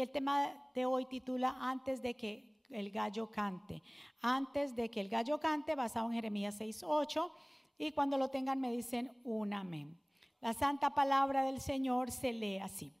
Y el tema de hoy titula Antes de que el gallo cante. Antes de que el gallo cante, basado en Jeremías 6.8. Y cuando lo tengan me dicen un amén. La santa palabra del Señor se lee así.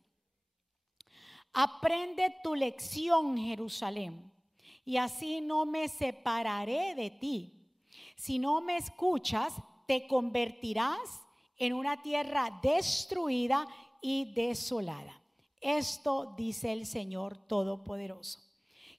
Aprende tu lección, Jerusalén, y así no me separaré de ti. Si no me escuchas, te convertirás en una tierra destruida y desolada. Esto dice el Señor Todopoderoso.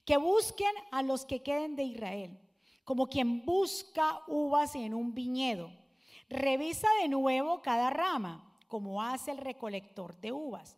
Que busquen a los que queden de Israel, como quien busca uvas en un viñedo. Revisa de nuevo cada rama, como hace el recolector de uvas.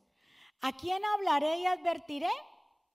¿A quién hablaré y advertiré?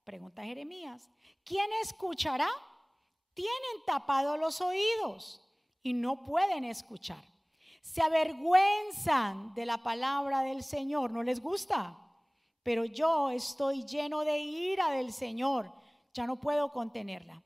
Pregunta Jeremías. ¿Quién escuchará? Tienen tapados los oídos y no pueden escuchar. Se avergüenzan de la palabra del Señor, no les gusta. Pero yo estoy lleno de ira del Señor, ya no puedo contenerla.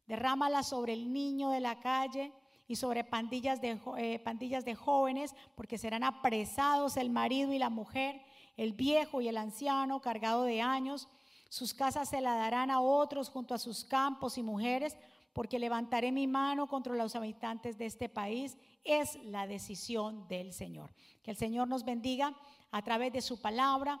Derrámala sobre el niño de la calle y sobre pandillas de, eh, pandillas de jóvenes, porque serán apresados el marido y la mujer, el viejo y el anciano, cargado de años. Sus casas se la darán a otros junto a sus campos y mujeres, porque levantaré mi mano contra los habitantes de este país. Es la decisión del Señor. Que el Señor nos bendiga a través de su palabra,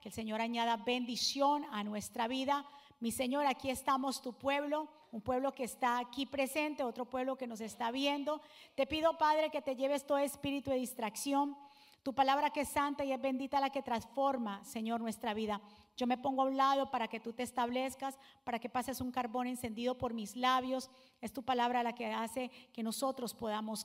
que el Señor añada bendición a nuestra vida. Mi Señor, aquí estamos tu pueblo, un pueblo que está aquí presente, otro pueblo que nos está viendo. Te pido, Padre, que te lleves todo espíritu de distracción. Tu palabra que es santa y es bendita la que transforma, Señor, nuestra vida. Yo me pongo a un lado para que tú te establezcas, para que pases un carbón encendido por mis labios. Es tu palabra la que hace que nosotros podamos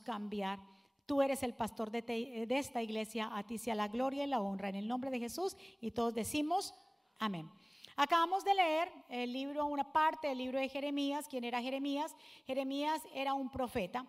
cambiar. Tú eres el pastor de, esta iglesia, a ti sea la gloria y la honra en el nombre de Jesús y todos decimos amén. Acabamos de leer el libro, una parte del libro de Jeremías. ¿Quién era Jeremías? Jeremías era un profeta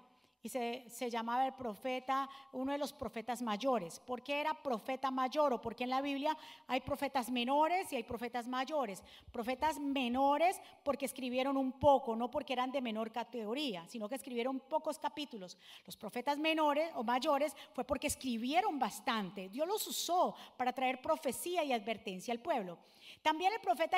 y se, llamaba el profeta, uno de los profetas mayores. ¿Por qué era profeta mayor? O porque en la Biblia hay profetas menores y hay profetas mayores. Profetas menores porque escribieron un poco, no porque eran de menor categoría, sino que escribieron pocos capítulos. Los profetas menores o mayores fue porque escribieron bastante. Dios los usó para traer profecía y advertencia al pueblo. También el profeta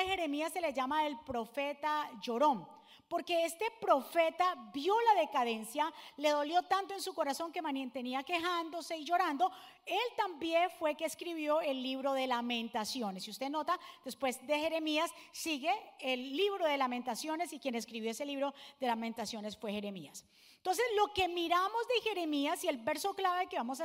Jeremías se le llama el profeta llorón porque este profeta vio la decadencia, le dolió tanto en su corazón que mantenía quejándose y llorando. Él también fue que escribió el libro de lamentaciones. Si usted nota, después de Jeremías sigue el libro de lamentaciones y quien escribió ese libro de lamentaciones fue Jeremías. Entonces, lo que miramos de Jeremías y el verso clave que vamos a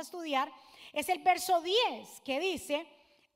estudiar es el verso 10 que dice,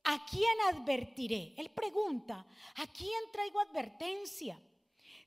¿a quién advertiré? Él pregunta, ¿a quién traigo advertencia?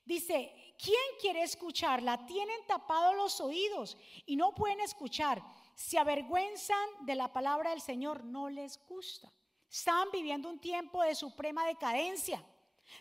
Dice, ¿quién quiere escucharla? Tienen tapados los oídos y no pueden escuchar. Se avergüenzan de la palabra del Señor, no les gusta. Están viviendo un tiempo de suprema decadencia.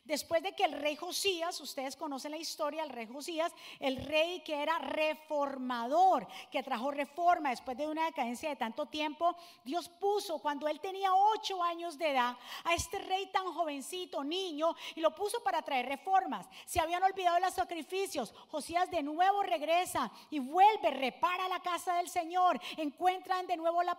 Después de que el rey Josías, ustedes conocen la historia, el rey Josías, el rey que era reformador, que trajo reforma después de una decadencia de tanto tiempo, Dios puso cuando él tenía ocho años de edad a este rey tan jovencito, niño, y lo puso para traer reformas. Se habían olvidado los sacrificios. Josías de nuevo regresa y vuelve, repara la casa del Señor, encuentran de nuevo la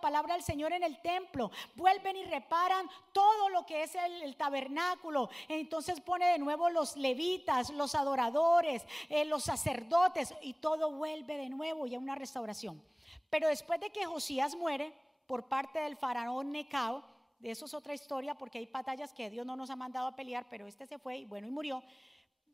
palabra del Señor en el templo, vuelven y reparan todo lo que es el, el tabernáculo. Entonces, entonces pone de nuevo los levitas, los adoradores, eh, los sacerdotes y todo vuelve de nuevo y a una restauración. Pero después de que Josías muere por parte del faraón Necao, de eso es otra historia porque hay batallas que Dios no nos ha mandado a pelear, pero este se fue y bueno y murió.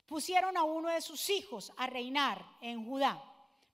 Pusieron a uno de sus hijos a reinar en Judá,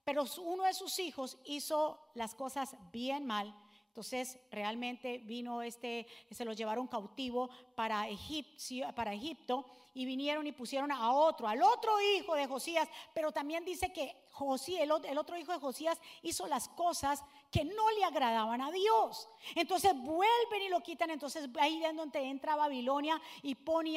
pero uno de sus hijos hizo las cosas bien mal entonces, realmente vino este, se lo llevaron cautivo para, Egipto y vinieron y pusieron a otro, al otro hijo de Josías, pero también dice que Josías, el otro hijo de Josías hizo las cosas que no le agradaban a Dios. Entonces vuelven y lo quitan, entonces ahí es donde entra Babilonia y pone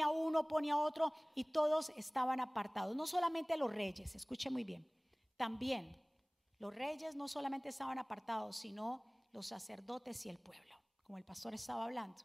a uno, pone a otro y todos estaban apartados. No solamente los reyes, escuche muy bien, también los reyes no solamente estaban apartados, sino los sacerdotes y el pueblo, como el pastor estaba hablando.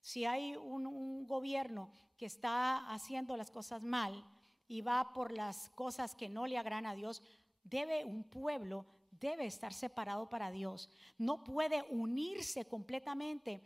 Si hay un, gobierno que está haciendo las cosas mal y va por las cosas que no le agradan a Dios, debe un pueblo debe estar separado para Dios. No puede unirse completamente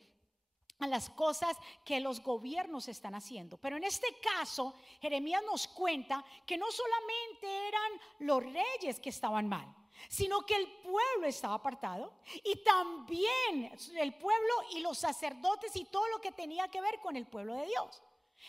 a las cosas que los gobiernos están haciendo. Pero en este caso, Jeremías nos cuenta que no solamente eran los reyes que estaban mal, sino que el pueblo estaba apartado y también el pueblo y los sacerdotes y todo lo que tenía que ver con el pueblo de Dios.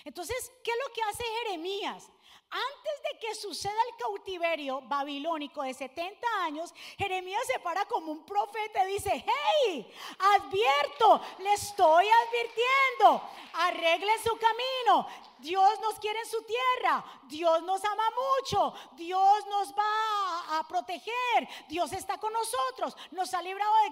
Entonces, ¿qué es lo que hace Jeremías? Antes de que suceda el cautiverio babilónico de 70 años, Jeremías se para como un profeta y dice, hey, advierto, le estoy advirtiendo, arregle su camino, Dios nos quiere en su tierra, Dios nos ama mucho, Dios nos va a, proteger, Dios está con nosotros, nos ha librado de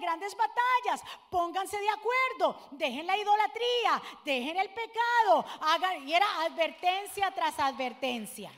grandes batallas, pónganse de acuerdo, dejen la idolatría, dejen el pecado, hagan, y era advertencia tras advertencia.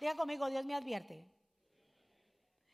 Diga conmigo, Dios me advierte.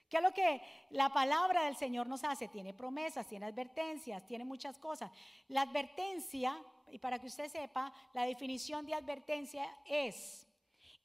¿Qué es lo que la palabra del Señor nos hace? Tiene promesas, tiene advertencias, tiene muchas cosas. La advertencia y para que usted sepa, la definición de advertencia es,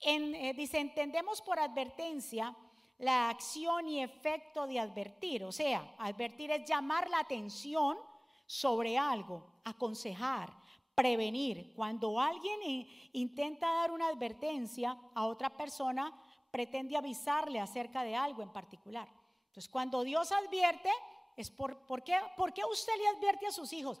eh, dice, entendemos por advertencia la acción y efecto de advertir. O sea, advertir es llamar la atención sobre algo, aconsejar, prevenir. Cuando alguien intenta dar una advertencia a otra persona, pretende avisarle acerca de algo en particular. Entonces, cuando Dios advierte, es por, ¿por, qué, ¿por qué usted le advierte a sus hijos?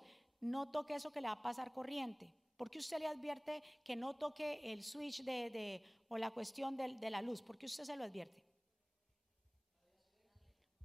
No toque eso que le va a pasar corriente. porque usted le advierte que no toque el switch de, o la cuestión de, de, la luz? porque usted se lo advierte?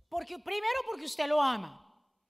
Porque primero porque usted lo ama.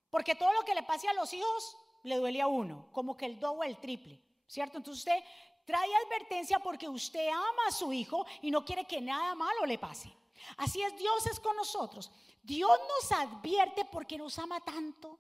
Porque todo lo que le pase a los hijos le duele a uno, como que el doble o el triple, ¿cierto? Entonces usted trae advertencia porque usted ama a su hijo y no quiere que nada malo le pase. Así es, Dios es con nosotros. Dios nos advierte porque nos ama tanto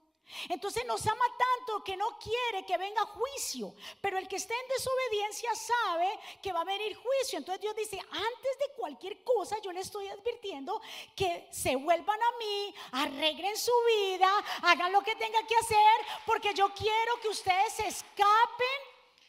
entonces nos ama tanto que no quiere que venga juicio, pero el que esté en desobediencia sabe que va a venir juicio. Entonces Dios dice, antes de cualquier cosa yo le estoy advirtiendo que se vuelvan a mí, arreglen su vida, hagan lo que tengan que hacer, porque yo quiero que ustedes escapen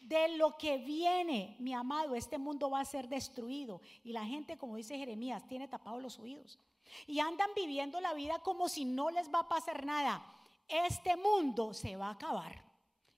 de lo que viene. Mi amado, este mundo va a ser destruido. Y la gente, como dice Jeremías, tiene tapados los oídos. Y andan viviendo la vida como si no les va a pasar nada este mundo se va a acabar.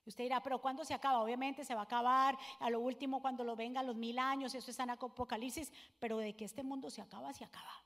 Usted dirá, pero ¿cuándo se acaba? Obviamente se va a acabar a lo último cuando lo vengan los mil años, eso está en Apocalipsis, pero de que este mundo se acaba, se acaba.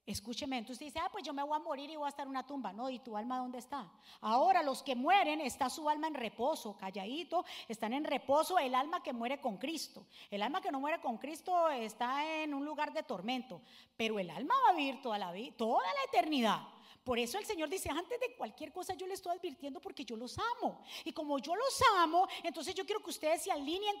Escúcheme, entonces usted dice, ah, pues yo me voy a morir y voy a estar en una tumba. No, ¿y tu alma dónde está? Ahora los que mueren, está su alma en reposo, calladito, están en reposo el alma que muere con Cristo. El alma que no muere con Cristo está en un lugar de tormento, pero el alma va a vivir toda la vida, toda la eternidad. Por eso el Señor dice, antes de cualquier cosa yo le estoy advirtiendo porque yo los amo. Y como yo los amo, entonces yo quiero que ustedes se alineen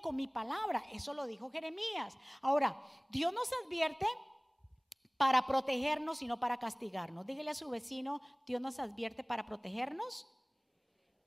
con mi palabra. Eso lo dijo Jeremías. Ahora, Dios nos advierte para protegernos y no para castigarnos. Dígale a su vecino, Dios nos advierte para protegernos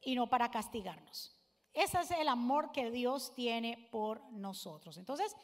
y no para castigarnos. Ese es el amor que Dios tiene por nosotros. Entonces,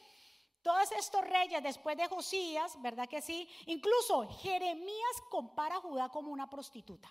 todos estos reyes después de Josías, ¿verdad que sí? Incluso Jeremías compara a Judá como una prostituta.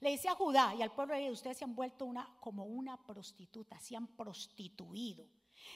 Le dice a Judá y al pueblo de ustedes se han vuelto una, como una prostituta, se han prostituido,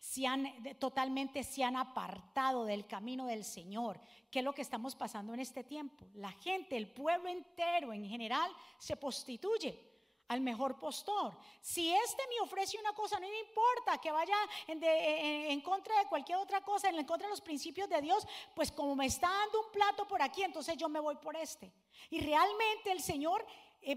se han totalmente se han apartado del camino del Señor. ¿Qué es lo que estamos pasando en este tiempo? La gente, el pueblo entero en general se prostituye al mejor postor. Si este me ofrece una cosa, no me importa que vaya en, contra de cualquier otra cosa, en contra de los principios de Dios, pues como me está dando un plato por aquí, entonces yo me voy por este. Y realmente el Señor eh,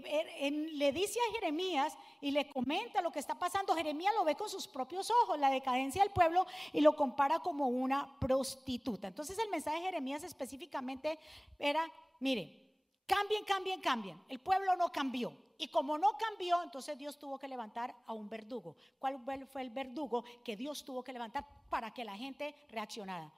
eh, le dice a Jeremías y le comenta lo que está pasando. Jeremías lo ve con sus propios ojos, la decadencia del pueblo, y lo compara como una prostituta. Entonces el mensaje de Jeremías específicamente era, mire, cambien, cambien, cambien. El pueblo no cambió. Y como no cambió, entonces Dios tuvo que levantar a un verdugo. ¿Cuál fue el verdugo que Dios tuvo que levantar para que la gente reaccionara?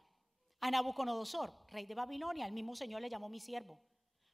A Nabucodonosor, rey de Babilonia, el mismo Señor le llamó mi siervo.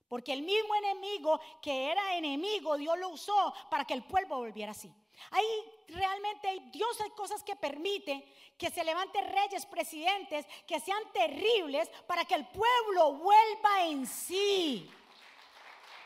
Porque el mismo enemigo que era enemigo, Dios lo usó para que el pueblo volviera así. Ahí realmente Dios hay cosas que permite que se levanten reyes, presidentes, que sean terribles para que el pueblo vuelva en sí.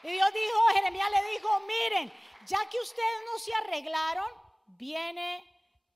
Y Dios dijo, Jeremías le dijo, miren, ya que ustedes no se arreglaron, viene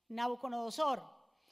Nabucodonosor.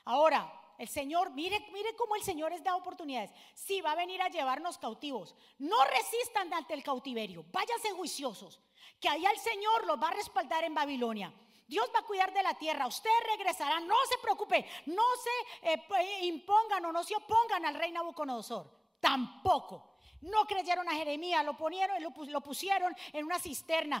Ahora, el Señor, mire, mire cómo el Señor les da oportunidades. Sí, va a venir a llevarnos cautivos. No resistan ante el cautiverio. Váyanse juiciosos. Que allá el Señor los va a respaldar en Babilonia. Dios va a cuidar de la tierra. Usted regresará. No se preocupe. No se eh, impongan o no se opongan al rey Nabucodonosor. Tampoco. No creyeron a Jeremías, lo, ponieron, lo pusieron en una cisterna.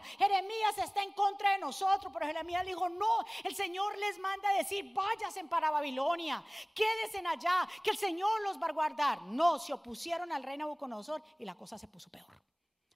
Jeremías está en contra de nosotros, pero Jeremías dijo, no, el Señor les manda a decir, váyanse para Babilonia, quédense allá, que el Señor los va a guardar. No, se opusieron al rey Nabucodonosor y la cosa se puso peor.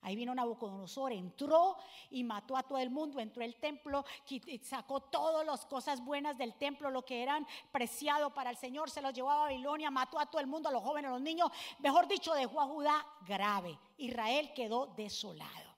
Ahí vino Nabucodonosor, entró y mató a todo el mundo, entró el templo, sacó todas las cosas buenas del templo, lo que eran preciado para el Señor, se los llevó a Babilonia, mató a todo el mundo, a los jóvenes, a los niños, mejor dicho, dejó a Judá grave. Israel quedó desolado.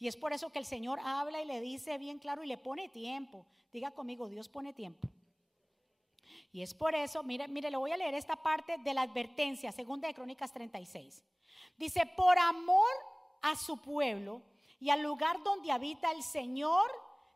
Y es por eso que el Señor habla y le dice bien claro y le pone tiempo. Diga conmigo, Dios pone tiempo. Y es por eso, mire, mire, le voy a leer esta parte de la advertencia, segunda de Crónicas 36. Dice, por amor a su pueblo y al lugar donde habita el Señor,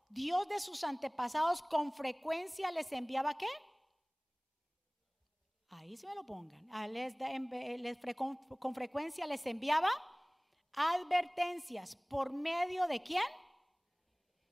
Dios de sus antepasados, con frecuencia les enviaba qué? Ahí se me lo pongan. con frecuencia les enviaba advertencias por medio de quién?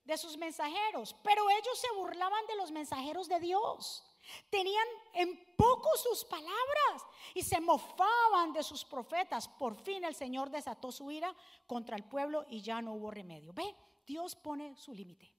De sus mensajeros. Pero ellos se burlaban de los mensajeros de Dios. Tenían en poco sus palabras y se mofaban de sus profetas. Por fin el Señor desató su ira contra el pueblo y ya no hubo remedio. Ve, Dios pone su límite.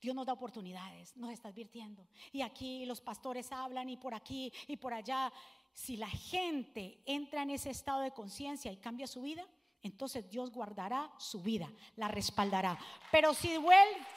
Dios nos da oportunidades, nos está advirtiendo. Y aquí los pastores hablan y por aquí y por allá. Si la gente entra en ese estado de conciencia y cambia su vida, entonces Dios guardará su vida, la respaldará. Pero si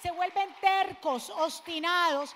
se vuelven tercos, obstinados,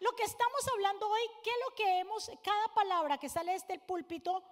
lo que estamos hablando hoy, ¿qué es lo que hemos, cada palabra que sale de este púlpito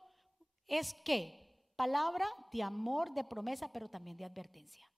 es qué? Palabra de amor, de promesa, pero también de advertencia.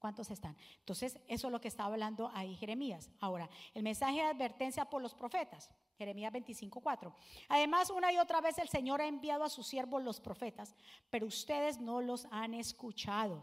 ¿Cuántos están? Entonces, eso es lo que está hablando ahí Jeremías. Ahora, el mensaje de advertencia por los profetas, Jeremías 25:4. Además, una y otra vez el Señor ha enviado a sus siervos los profetas, pero ustedes no los han escuchado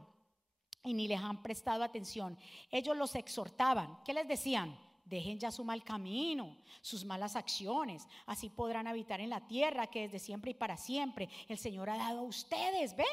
y ni les han prestado atención. Ellos los exhortaban. ¿Qué les decían? Dejen ya su mal camino, sus malas acciones. Así podrán habitar en la tierra que desde siempre y para siempre el Señor ha dado a ustedes. ¿Ve?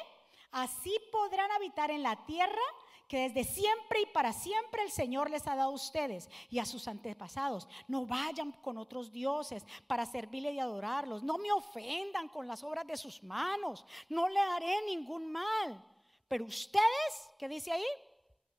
Así podrán habitar en la tierra que desde siempre y para siempre el Señor les ha dado a ustedes y a sus antepasados. No vayan con otros dioses para servirle y adorarlos. No me ofendan con las obras de sus manos. No le haré ningún mal. Pero ustedes, ¿qué dice ahí?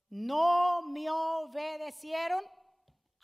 No me obedecieron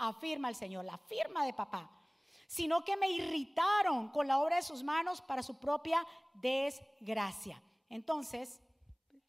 afirma el Señor, la firma de papá, sino que me irritaron con la obra de sus manos para su propia desgracia. Entonces,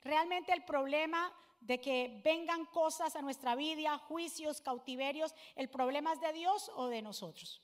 realmente el problema de que vengan cosas a nuestra vida, juicios, cautiverios, ¿el problema es de Dios o de nosotros?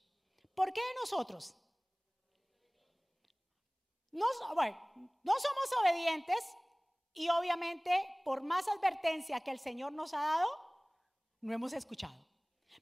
¿Por qué de nosotros? No, bueno, no somos obedientes y obviamente por más advertencia que el Señor nos ha dado, no hemos escuchado.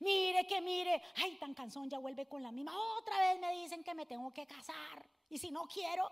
Mire que mire, ay, tan cansón, ya vuelve con la misma. Otra vez me dicen que me tengo que casar. Y si no quiero,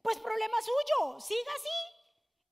pues problema suyo, siga así.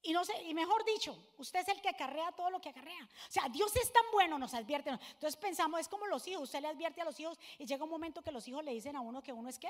Y no sé, y mejor dicho, usted es el que acarrea todo lo que acarrea. O sea, Dios es tan bueno, nos advierte. Entonces pensamos, es como los hijos, usted le advierte a los hijos y llega un momento que los hijos le dicen a uno que uno es qué.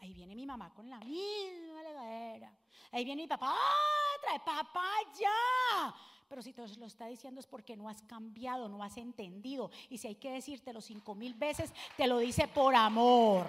Ahí viene mi mamá con la misma legadera. Ahí viene mi papá, ¡ah! trae papá ya. Pero si te lo está diciendo es porque no has cambiado, no has entendido. Y si hay que decírtelo cinco mil veces, te lo dice por amor.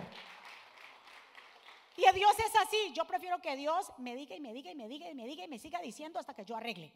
Y a Dios es así. Yo prefiero que Dios me diga y me diga y me diga y me diga y me siga diciendo hasta que yo arregle.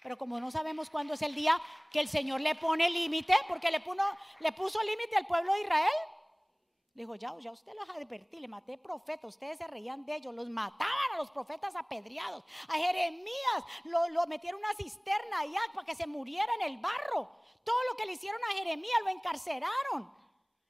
Pero como no sabemos cuándo es el día que el Señor le pone límite, porque le, puso, le puso límite al pueblo de Israel, le dijo, ya, ya usted los advertí, le maté profetas, ustedes se reían de ellos, los mataban a los profetas apedreados. A Jeremías lo, metieron en una cisterna allá para que se muriera en el barro. Todo lo que le hicieron a Jeremías lo encarceraron.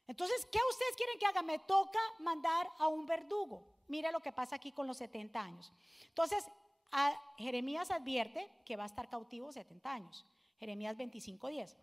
Entonces, ¿qué ustedes quieren que haga? Me toca mandar a un verdugo. Mire lo que pasa aquí con los 70 años. Entonces, a Jeremías advierte que va a estar cautivo 70 años. Jeremías 25, 10.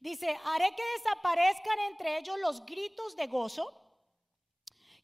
Dice, haré que desaparezcan entre ellos los gritos de gozo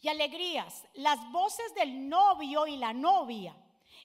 y alegrías, las voces del novio y la novia.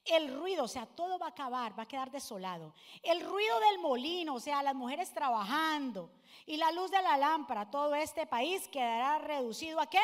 El ruido, o sea, todo va a acabar, va a quedar desolado. El ruido del molino, o sea, las mujeres trabajando. Y la luz de la lámpara, todo este país quedará reducido a qué?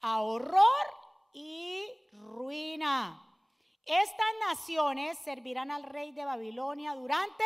A horror y ruina. Estas naciones servirán al rey de Babilonia durante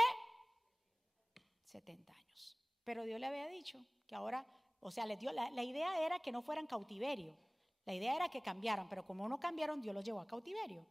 70 años. Pero Dios le había dicho que ahora, o sea, les dio, la, idea era que no fueran cautiverio. La idea era que cambiaran, pero como no cambiaron, Dios los llevó a cautiverio.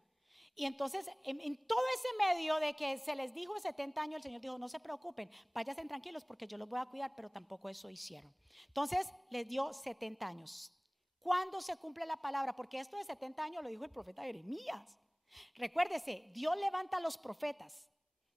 Y entonces, en, todo ese medio de que se les dijo 70 años, el Señor dijo, no se preocupen, váyanse tranquilos porque yo los voy a cuidar, pero tampoco eso hicieron. Entonces, les dio 70 años. ¿Cuándo se cumple la palabra? Porque esto de 70 años lo dijo el profeta Jeremías. Recuérdese, Dios levanta a los profetas.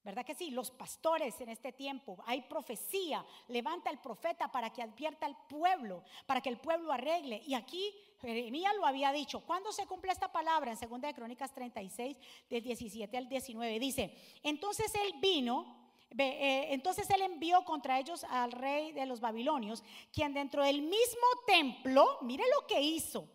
¿Verdad que sí? Los pastores en este tiempo, hay profecía, levanta el profeta para que advierta al pueblo, para que el pueblo arregle. Y aquí Jeremías lo había dicho. ¿Cuándo se cumple esta palabra? En 2 de Crónicas 36, del 17 al 19. Dice, entonces él vino, eh, entonces él envió contra ellos al rey de los babilonios, quien dentro del mismo templo, mire lo que hizo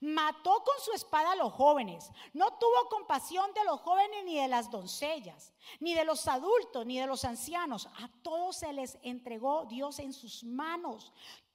Mató con su espada a los jóvenes. No tuvo compasión de los jóvenes ni de las doncellas, ni de los adultos, ni de los ancianos. A todos se les entregó Dios en sus manos.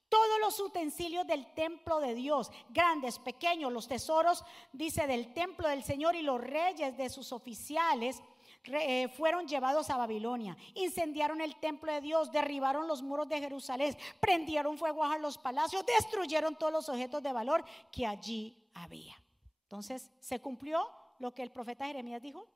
Todos los utensilios del templo de Dios, grandes, pequeños, los tesoros, dice, del templo del Señor y los reyes de sus oficiales eh, fueron llevados a Babilonia, incendiaron el templo de Dios, derribaron los muros de Jerusalén, prendieron fuego a los palacios, destruyeron todos los objetos de valor que allí había. Entonces, ¿se cumplió lo que el profeta Jeremías dijo?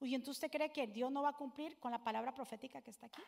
Uy, entonces usted cree que Dios no va a cumplir con la palabra profética que está aquí.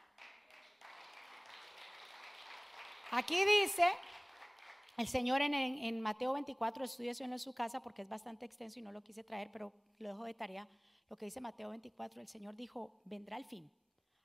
Aquí dice el Señor en, Mateo 24, estudia en su casa porque es bastante extenso y no lo quise traer, pero lo dejo de tarea lo que dice Mateo 24, el Señor dijo, vendrá el fin.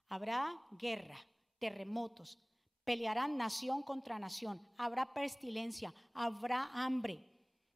Habrá guerra, terremotos, pelearán nación contra nación, habrá pestilencia, habrá hambre.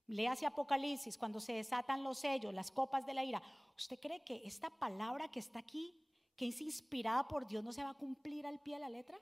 Léase Apocalipsis cuando se desatan los sellos, las copas de la ira. ¿Usted cree que esta palabra que está aquí, que es inspirada por Dios, no se va a cumplir al pie de la letra?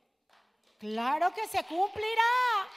Claro que se cumplirá.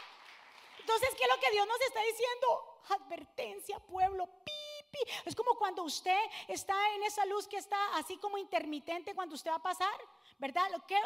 Entonces, ¿qué es lo que Dios nos está diciendo? Advertencia, pueblo, pi es como cuando usted está en esa luz que está así como intermitente cuando usted va a pasar, ¿verdad? Lo que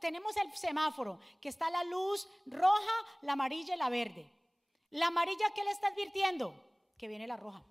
tenemos el semáforo, que está la luz roja, la amarilla y la verde. La amarilla ¿qué le está advirtiendo? Que viene la roja.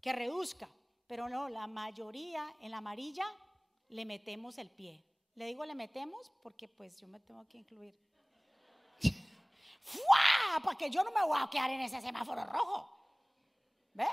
Que reduzca, pero no, la mayoría en la amarilla le metemos el pie. Le digo le metemos porque pues yo me tengo que incluir. ¡Fua! Para que yo no me voy a quedar en ese semáforo rojo. ¿Ve?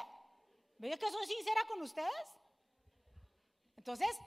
¿Ve que soy sincera con ustedes? Entonces,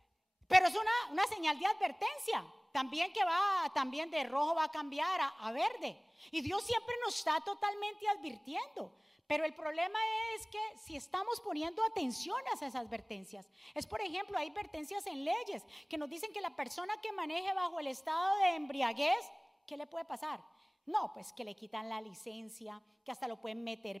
pero es una, una, señal de advertencia. También que va, también de rojo va a cambiar a, a verde. Y Dios siempre nos está totalmente advirtiendo. Pero el problema es que si estamos poniendo atención a esas advertencias, es por ejemplo, hay advertencias en leyes que nos dicen que la persona que maneje bajo el estado de embriaguez, ¿qué le puede pasar? No, pues que le quitan la licencia, que hasta lo pueden meter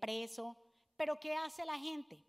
preso, pero ¿qué hace la gente?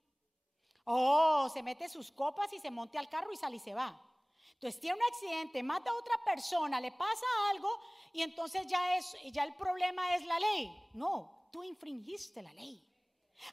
Oh, se mete sus copas y se monte al carro y sale y se va. Entonces tiene un accidente, mata a otra persona, le pasa algo y entonces ya es ya el problema es la ley. No, tú infringiste la ley.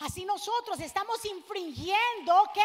Así nosotros estamos infringiendo ¿qué?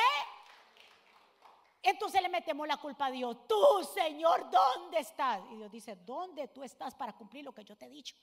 Entonces le metemos la culpa a Dios. Tú, Señor, ¿dónde estás? Y Dios dice, ¿dónde tú estás para cumplir lo que yo te he dicho?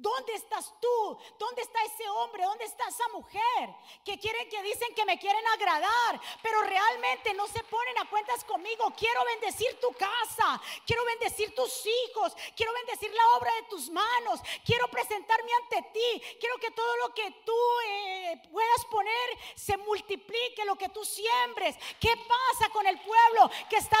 ¿Dónde estás tú? ¿Dónde está ese hombre? ¿Dónde está esa mujer? Que quieren, que dicen que me quieren agradar, pero realmente no se ponen a cuentas conmigo. Quiero bendecir tu casa, quiero bendecir tus hijos, quiero bendecir la obra de tus manos, quiero presentarme ante ti, quiero que todo lo que tú eh, puedas poner se multiplique, lo que tú siembres. ¿Qué pasa con el pueblo que está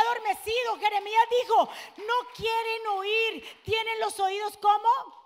adormecido? Jeremías dijo, no quieren oír, tienen los oídos como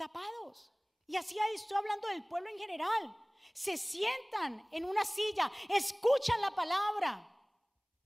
tapados. Y así estoy hablando del pueblo en general. Se sientan en una silla, escuchan la palabra.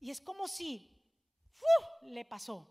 Y es como si le pasó.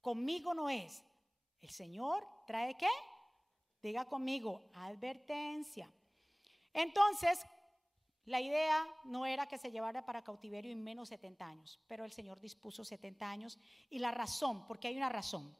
Conmigo no es. El Señor trae qué? Diga conmigo, advertencia. Entonces, la idea no era que se llevara para cautiverio en menos 70 años, pero el Señor dispuso 70 años y la razón, porque hay una razón.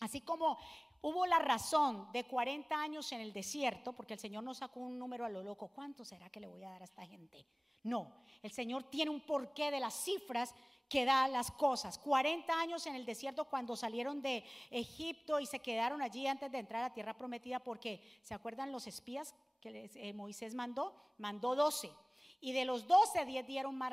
Así como Hubo la razón de 40 años en el desierto, porque el Señor no sacó un número a lo loco. ¿Cuánto será que le voy a dar a esta gente? No, el Señor tiene un porqué de las cifras que da las cosas. 40 años en el desierto cuando salieron de Egipto y se quedaron allí antes de entrar a la tierra prometida porque, ¿se acuerdan los espías que eh, Moisés mandó? Mandó 12. Y de los doce, diez dieron mal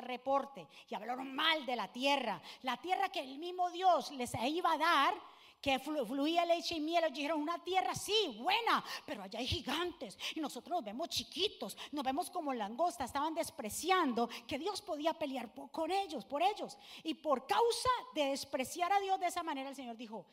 reporte y hablaron mal de la tierra. La tierra que el mismo Dios les iba a dar, que fluía leche y miel. Ellos dijeron, una tierra sí, buena, pero allá hay gigantes. Y nosotros nos vemos chiquitos, nos vemos como langostas. Estaban despreciando que Dios podía pelear con ellos, por ellos. Y por causa de despreciar a Dios de esa manera, el Señor dijo,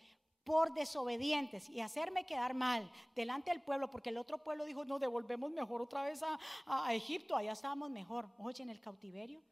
por desobedientes y hacerme quedar mal delante del pueblo, porque el otro pueblo dijo, no, devolvemos mejor otra vez a, Egipto, allá estábamos mejor. Oye, en el cautiverio,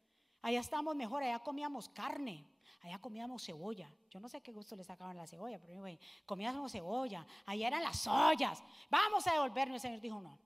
allá estábamos mejor, allá comíamos carne, allá comíamos cebolla. Yo no sé qué gusto le sacaban la cebolla, pero comíamos cebolla, allá eran las ollas. Vamos a devolvernos. El Señor dijo, no,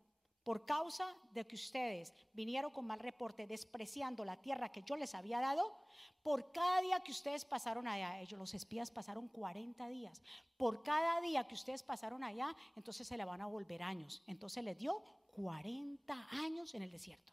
por causa de que ustedes vinieron con mal reporte, despreciando la tierra que yo les había dado, por cada día que ustedes pasaron allá, ellos los espías pasaron 40 días, por cada día que ustedes pasaron allá, entonces se le van a volver años. Entonces le dio 40 años en el desierto.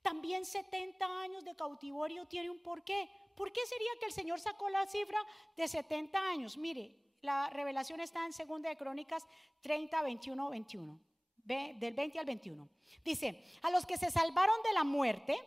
También 70 años de cautiverio tiene un porqué. ¿Por qué sería que el Señor sacó la cifra de 70 años? Mire, la revelación está en 2 de Crónicas 30, 21, 21 del 20 al 21. Dice, a los que se salvaron de la muerte,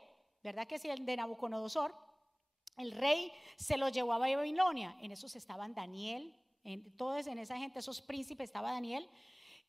¿verdad que sí? El de Nabucodonosor, el rey se los llevó a Babilonia. En esos estaban Daniel, en, todos en esa gente, esos príncipes, estaba Daniel.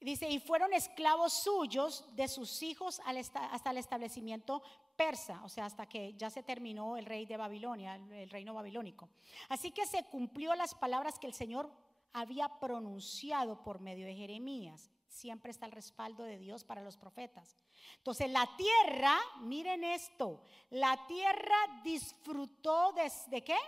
Dice, y fueron esclavos suyos de sus hijos hasta el establecimiento persa, o sea, hasta que ya se terminó el rey de Babilonia, el reino babilónico. Así que se cumplió las palabras que el Señor había pronunciado por medio de Jeremías siempre está el respaldo de Dios para los profetas. Entonces la tierra, miren esto, la tierra disfrutó de, qué?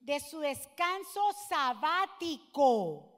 De su descanso sabático.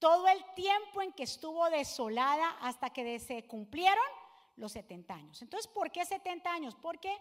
Todo el tiempo en que estuvo desolada hasta que se cumplieron los 70 años. Entonces, ¿por qué 70 años? Porque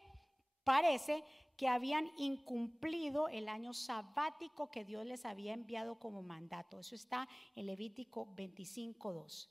parece que habían incumplido el año sabático que Dios les había enviado como mandato. Eso está en Levítico 25.2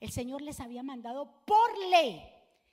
el Señor les había mandado por ley.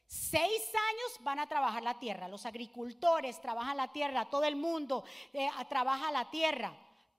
Seis años van a trabajar la tierra. Los agricultores trabajan la tierra, todo el mundo eh, trabaja la tierra.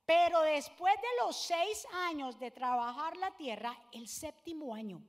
Pero después de los seis años de trabajar la tierra, el séptimo año,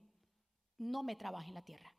no me trabajen la tierra.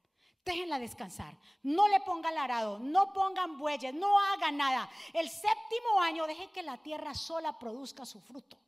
Déjenla descansar. No le pongan arado, no pongan bueyes, no hagan nada. El séptimo año, dejen que la tierra sola produzca su fruto.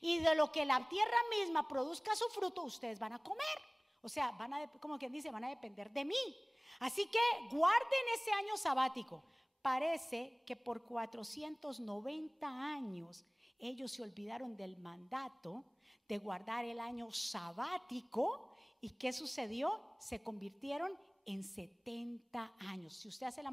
Y de lo que la tierra misma produzca su fruto, ustedes van a comer. O sea, van a, como quien dice, van a depender de mí. Así que guarden ese año sabático. Parece que por 490 años ellos se olvidaron del mandato de guardar el año sabático. ¿Y qué sucedió? Se convirtieron en 70 años. Si usted hace la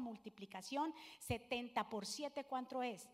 multiplicación, 70 por 7, ¿cuánto es?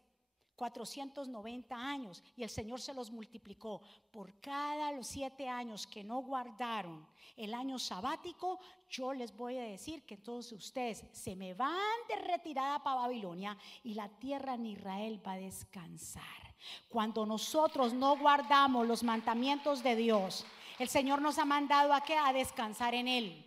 490 años y el Señor se los multiplicó. Por cada los siete años que no guardaron el año sabático, yo les voy a decir que todos ustedes se me van de retirada para Babilonia y la tierra en Israel va a descansar. Cuando nosotros no guardamos los mandamientos de Dios, el Señor nos ha mandado a que a descansar en Él.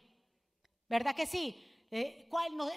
¿Verdad que sí? Eh,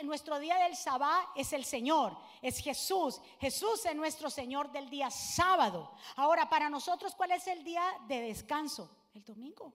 nuestro día del sábado es el Señor, es Jesús. Jesús es nuestro Señor del día sábado. Ahora, para nosotros, ¿cuál es el día de descanso? El domingo.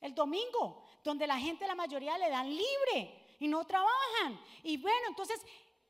El domingo, donde la gente, la mayoría, le dan libre y no trabajan. Y bueno, entonces,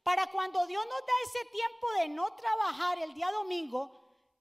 para cuando Dios nos da ese tiempo de no trabajar el día domingo,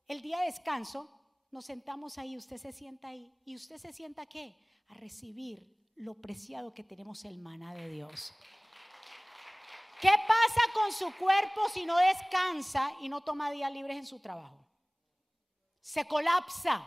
el día de descanso, nos sentamos ahí, usted se sienta ahí. ¿Y usted se sienta qué? A recibir lo preciado que tenemos el maná de Dios. ¿Qué pasa con su cuerpo si no descansa y no toma días libres en su trabajo? Se colapsa.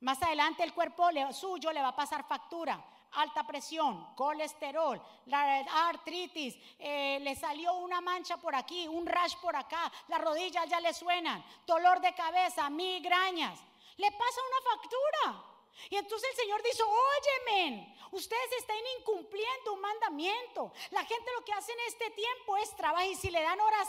Más adelante el cuerpo suyo le va a pasar factura, alta presión, colesterol, la artritis, eh, le salió una mancha por aquí, un rash por acá, las rodillas ya le suenan, dolor de cabeza, migrañas. Le pasa una factura. Y entonces el Señor dice, óyeme, ustedes están incumpliendo un mandamiento. La gente lo que hace en este tiempo es trabajar y si le dan horas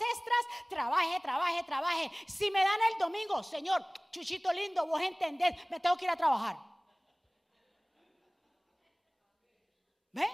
extras, trabaje, trabaje, trabaje. Si me dan el domingo, Señor, chuchito lindo, vos entendés, me tengo que ir a trabajar. ¿Ve?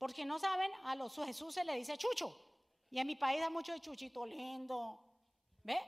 Porque no saben, a los Jesús se le dice chucho. Y en mi país hay mucho de chuchito lindo. ¿Ve?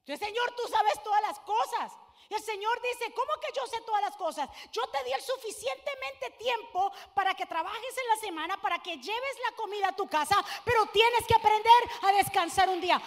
Entonces, Señor, tú sabes todas las cosas. El Señor dice, ¿cómo que yo sé todas las cosas? Yo te di el suficientemente tiempo para que trabajes en la semana, para que lleves la comida a tu casa, pero tienes que aprender a descansar un día.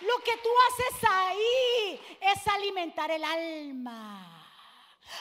Lo que tú haces ahí es alimentar el alma,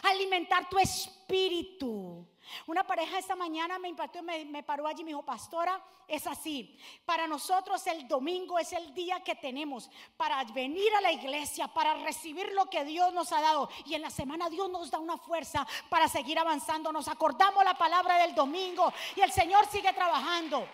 alimentar tu espíritu. Una pareja esta mañana me impactó, me, me paró allí y me dijo, pastora, es así. Para nosotros el domingo es el día que tenemos para venir a la iglesia, para recibir lo que Dios nos ha dado. Y en la semana Dios nos da una fuerza para seguir avanzando. Nos acordamos la palabra del domingo y el Señor sigue trabajando.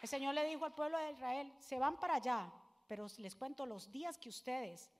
El Señor le dijo al pueblo de Israel, se van para allá, pero les cuento los días que ustedes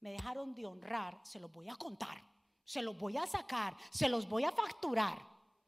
me dejaron de honrar, se los voy a contar se los voy a sacar, se los voy a facturar.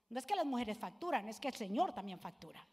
No es que las mujeres facturan, es que el Señor también factura.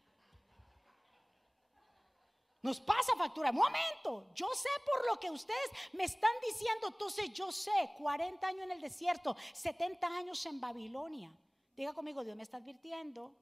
Nos pasa factura. Momento, yo sé por lo que ustedes me están diciendo, entonces yo sé, 40 años en el desierto, 70 años en Babilonia. Diga conmigo, Dios me está advirtiendo.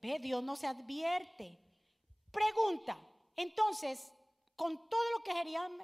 Ve, Dios no se advierte. Pregunta, entonces, con todo lo que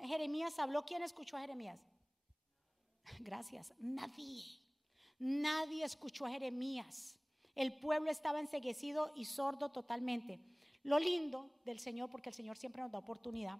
Jeremías habló, ¿quién escuchó a Jeremías? Gracias. Nadie. Nadie escuchó a Jeremías. El pueblo estaba enseguecido y sordo totalmente. Lo lindo del Señor, porque el Señor siempre nos da oportunidad,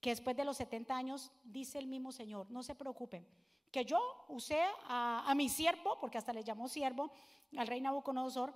que después de los 70 años, dice el mismo Señor, no se preocupen, que yo usé a, mi siervo, porque hasta le llamó siervo, al rey Nabucodonosor,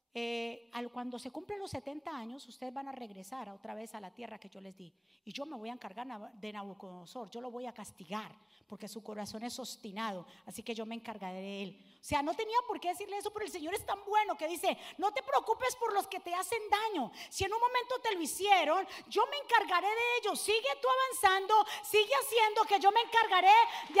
eh, cuando se cumplen los 70 años, ustedes van a regresar otra vez a la tierra que yo les di. Y yo me voy a encargar de Nabucodonosor, yo lo voy a castigar, porque su corazón es obstinado, así que yo me encargaré de él. O sea, no tenía por qué decirle eso, pero el Señor es tan bueno que dice, no te preocupes por los que te hacen daño. Si en un momento te lo hicieron, yo me encargaré de ellos. Sigue tú avanzando, sigue haciendo que yo me encargaré de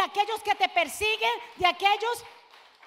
aquellos que te persiguen, de aquellos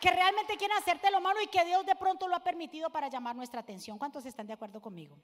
que realmente quieren hacerte lo malo y que Dios de pronto lo ha permitido para llamar nuestra atención. ¿Cuántos están de acuerdo conmigo?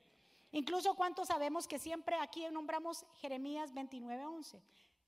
Incluso cuántos sabemos que siempre aquí nombramos Jeremías 29:11.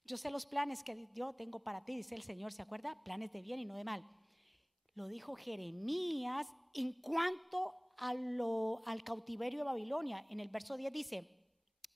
Yo sé los planes que yo tengo para ti, dice el Señor, ¿se acuerda? Planes de bien y no de mal. Lo dijo Jeremías en cuanto a lo, al cautiverio de Babilonia. En el verso 10 dice,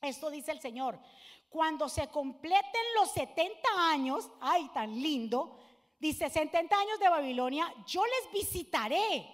esto dice el Señor, cuando se completen los 70 años, ay, tan lindo, dice 70 años de Babilonia, yo les visitaré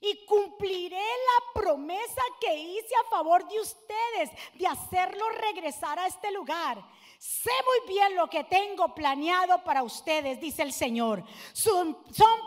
y cumpliré la promesa que hice a favor de ustedes de hacerlo regresar a este lugar. Sé muy bien lo que tengo planeado para ustedes, dice el Señor. Son,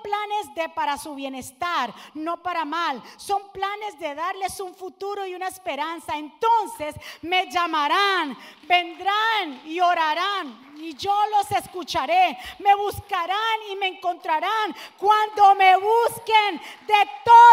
planes de para su bienestar, no para mal. Son planes de darles un futuro y una esperanza. Entonces me llamarán, vendrán y orarán y yo los escucharé. Me buscarán y me encontrarán cuando me busquen de todo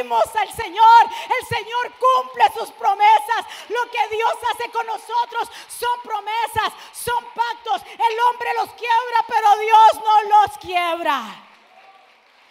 al Señor, el Señor cumple sus promesas. Lo que Dios hace con nosotros son promesas, son pactos. El hombre los quiebra, pero Dios no los quiebra.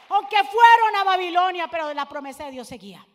Aunque fueron a Babilonia, pero la promesa de Dios seguía.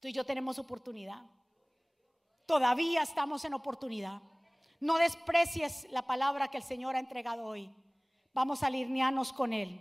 Tú y yo tenemos oportunidad. Todavía estamos en oportunidad. No desprecies la palabra que el Señor ha entregado hoy. Vamos a alinearnos con Él.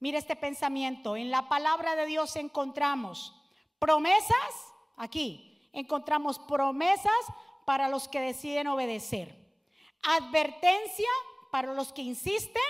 Mire este pensamiento. En la palabra de Dios encontramos promesas, aquí, encontramos promesas para los que deciden obedecer. Advertencia para los que insisten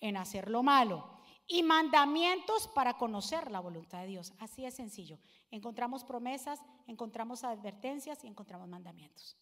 en hacer lo malo y mandamientos para conocer la voluntad de Dios. Así es sencillo. Encontramos promesas, encontramos advertencias y encontramos mandamientos.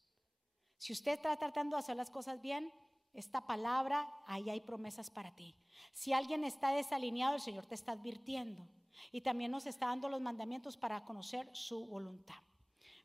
Si usted está tratando de hacer las cosas bien, esta palabra, ahí hay promesas para ti. Si alguien está desalineado, el Señor te está advirtiendo. Y también nos está dando los mandamientos para conocer su voluntad.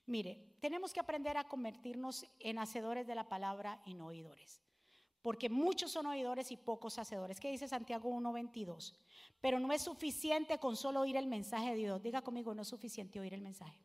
Mire, tenemos que aprender a convertirnos en hacedores de la palabra y no oidores porque muchos son oidores y pocos hacedores. ¿Qué dice Santiago 1.22? Pero no es suficiente con solo oír el mensaje de Dios. Diga conmigo, no es suficiente oír el mensaje.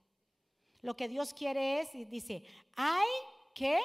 Lo que Dios quiere es, dice, hay que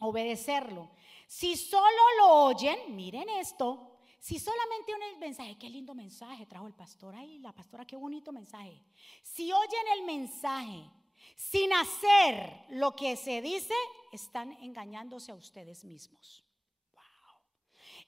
obedecerlo. Si solo lo oyen, miren esto, si solamente oyen el mensaje, qué lindo mensaje trajo el pastor ahí, la pastora, qué bonito mensaje. Si oyen el mensaje sin hacer lo que se dice, están engañándose a ustedes mismos.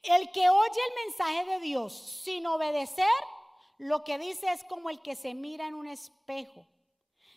El que oye el mensaje de Dios sin obedecer, lo que dice es como el que se mira en un espejo.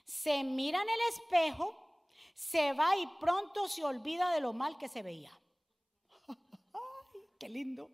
Se mira en el espejo, se va y pronto se olvida de lo mal que se veía. Lindo.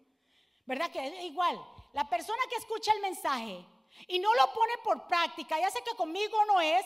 ¿Verdad que es igual? La persona que escucha el mensaje y no lo pone por práctica, ya sé que conmigo no es,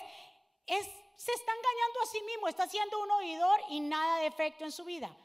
es se está engañando a sí mismo, está siendo un oidor y nada de efecto en su vida.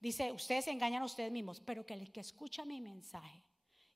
Dice, ustedes se engañan a ustedes mismos, pero que el que escucha mi mensaje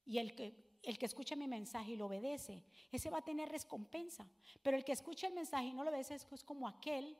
y el que, el que escucha mi mensaje y lo obedece, ese va a tener recompensa. Pero el que escucha el mensaje y no lo obedece es como aquel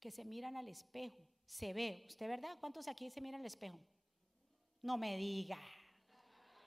que se miran al espejo, se ve. ¿Usted verdad? ¿Cuántos aquí se miran al espejo? No me diga.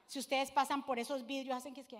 Si ustedes pasan por esos vidrios, hacen que es que...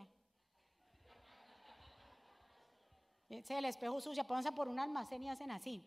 Ese el espejo sucio, pónganse por un almacén y hacen así.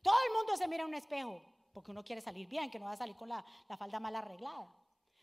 Todo el mundo se mira en un espejo, porque uno quiere salir bien, que no va a salir con la, falda mal arreglada.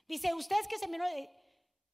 Dice, ustedes que se miran,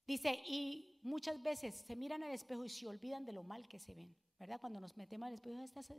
dice, y muchas veces se miran al espejo y se olvidan de lo mal que se ven, ¿verdad? Cuando nos metemos al espejo, estas,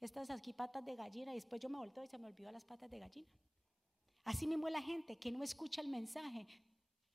estas aquí patas de gallina, y después yo me volteo y se me olvidó las patas de gallina. Así mismo la gente que no escucha el mensaje,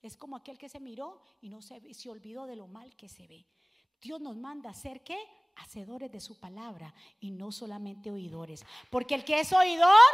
es como aquel que se miró y no se, se olvidó de lo mal que se ve. Dios nos manda a ser qué? Hacedores de su palabra y no solamente oidores. Porque el que es oidor,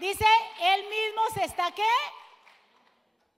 dice, él mismo se está qué?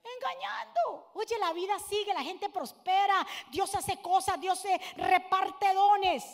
Engañando. Oye, la vida sigue, la gente prospera, Dios hace cosas, Dios se reparte dones.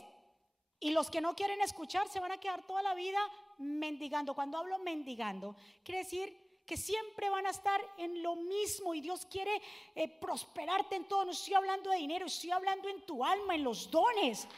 Y los que no quieren escuchar se van a quedar toda la vida mendigando. Cuando hablo mendigando, quiere decir que siempre van a estar en lo mismo y Dios quiere eh, prosperarte en todo. No estoy hablando de dinero, estoy hablando en tu alma, en los dones.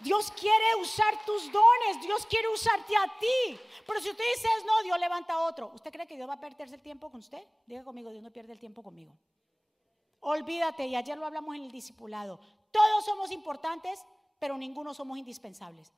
Dios quiere usar tus dones, Dios quiere usarte a ti. Pero si usted dice no, Dios levanta a otro. ¿Usted cree que Dios va a perderse el tiempo con usted? Diga conmigo, Dios no pierde el tiempo conmigo. Olvídate, y ayer lo hablamos en el discipulado. Todos somos importantes, pero ninguno somos indispensables.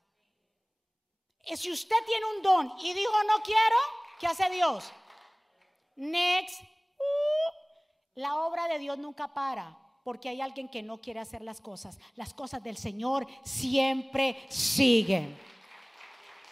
Si usted tiene un don y dijo no quiero, ¿qué hace Dios? Next. Uh, la obra de Dios nunca para porque hay alguien que no quiere hacer las cosas. Las cosas del Señor siempre siguen.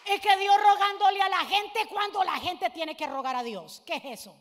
Es que Dios rogándole a la gente cuando la gente tiene que rogar a Dios. ¿Qué es eso?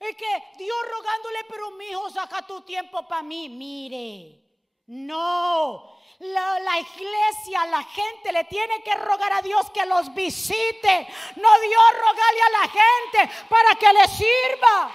Es que Dios rogándole, pero mi hijo, saca tu tiempo para mí. Mire, no. La, iglesia, la gente le tiene que rogar a Dios que los visite. No Dios rogarle a la gente para que le sirva.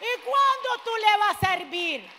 ¿Y cuándo tú le vas a servir?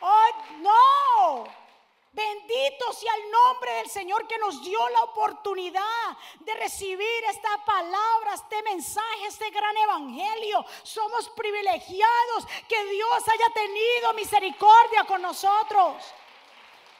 Oh, no. Bendito sea el nombre del Señor que nos dio la oportunidad de recibir esta palabra, este mensaje, este gran evangelio. Somos privilegiados que Dios haya tenido misericordia con nosotros.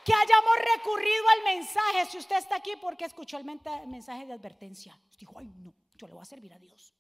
Que hayamos recurrido al mensaje. Si usted está aquí porque escuchó el mensaje de advertencia, dijo, ay no, yo le voy a servir a Dios.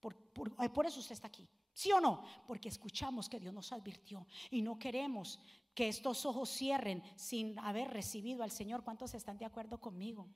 Por, por eso usted está aquí. ¿Sí o no? Porque escuchamos que Dios nos advirtió y no queremos que estos ojos cierren sin haber recibido al Señor. ¿Cuántos están de acuerdo conmigo?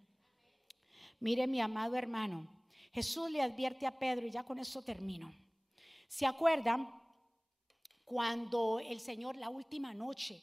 Mire mi amado hermano, Jesús le advierte a Pedro y ya con esto termino. ¿Se acuerdan cuando el Señor la última noche,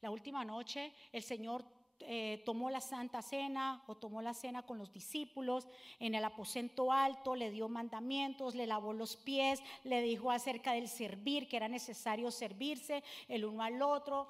la última noche el Señor eh, tomó la Santa Cena o tomó la cena con los discípulos en el aposento alto, le dio mandamientos, le lavó los pies, le dijo acerca del servir, que era necesario servirse el uno al otro.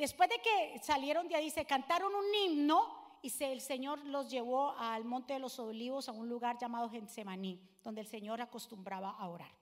Después de que salieron de ahí, se cantaron un himno y el Señor los llevó al Monte de los Olivos, a un lugar llamado Getsemaní, donde el Señor acostumbraba a orar.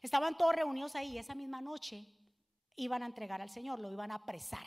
Estaban todos reunidos ahí esa misma noche iban a entregar al Señor, lo iban a apresar.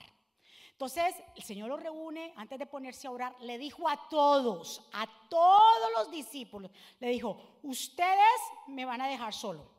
Entonces el Señor los reúne, antes de ponerse a orar, le dijo a todos, a todos los discípulos, le dijo, ustedes me van a dejar solo.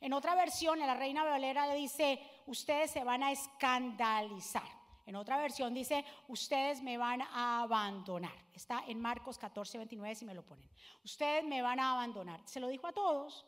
En otra versión, la Reina Valera le dice, ustedes se van a escandalizar. En otra versión dice, ustedes me van a abandonar. Está en Marcos 14, 29, si me lo ponen. Ustedes me van a abandonar. Se lo dijo a todos,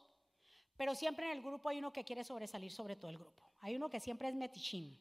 pero siempre en el grupo hay uno que quiere sobresalir sobre todo el grupo. Hay uno que siempre es metichín.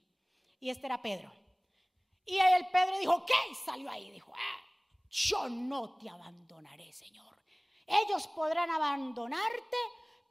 Y este era Pedro. Y el Pedro dijo, ¿qué? salió ahí, dijo, ah, yo no te abandonaré, Señor. Ellos podrán abandonarte,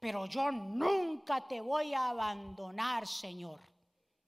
pero yo nunca te voy a abandonar, Señor.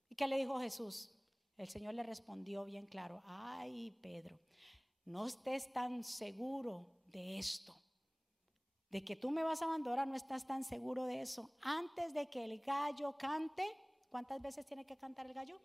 ¿Y qué le dijo Jesús? El Señor le respondió bien claro, ay, Pedro, no estés tan seguro de esto. De que tú me vas a abandonar, no estás tan seguro de eso. Antes de que el gallo cante, ¿Cuántas veces tiene que cantar el gallo?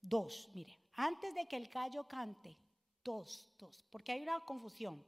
Dos, mire, antes de que el gallo cante, dos, dos, porque hay una confusión.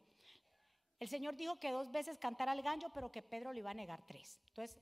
El Señor dijo que dos veces cantara el gallo, pero que Pedro le iba a negar tres. Entonces,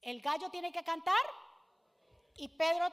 el gallo tiene que cantar y Pedro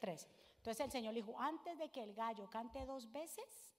tres. Entonces el Señor le dijo, antes de que el gallo cante dos veces,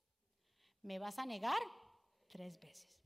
me vas a negar tres veces.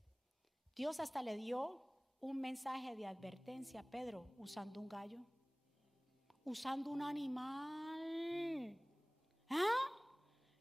Dios hasta le dio un mensaje de advertencia a Pedro usando un gallo, usando un animal. ¿Ah?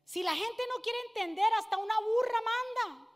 Si la gente no quiere entender, hasta una burra manda.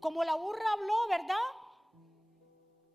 Como la burra habló, ¿verdad?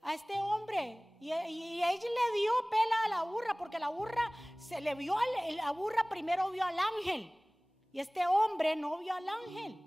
A este hombre. Y, ella le dio pela a la burra, porque la burra se le vio, al, la burra primero vio al ángel. Y este hombre no vio al ángel.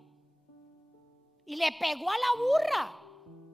Y le pegó a la burra.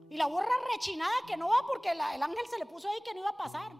Y la burra rechinada que no va porque el ángel se le puso ahí que no iba a pasar.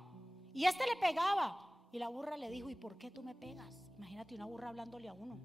Y este le pegaba. Y la burra le dijo, ¿y por qué tú me pegas? Imagínate una burra hablándole a uno.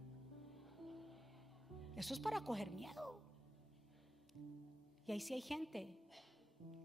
Eso es para coger miedo. Y ahí sí hay gente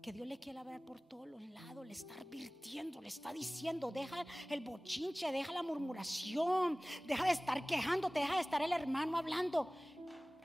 que Dios le quiere ver por todos los lados, le está advirtiendo, le está diciendo, deja el bochinche, deja la murmuración, deja de estar quejándote, deja de estar el hermano hablando.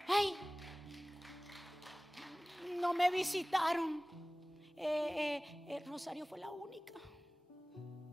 Ay, no me visitaron. Eh, eh, eh, Rosario fue la única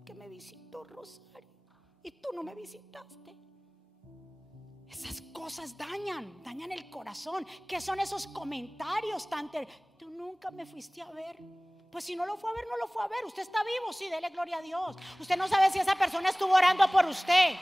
que me visitó, Rosario. Y tú no me visitaste. Esas cosas dañan, dañan el corazón. ¿Qué son esos comentarios tan Tú nunca me fuiste a ver. Pues si no lo fue a ver, no lo fue a ver. Usted está vivo, sí, dele gloria a Dios. Usted no sabe si esa persona estuvo orando por usted.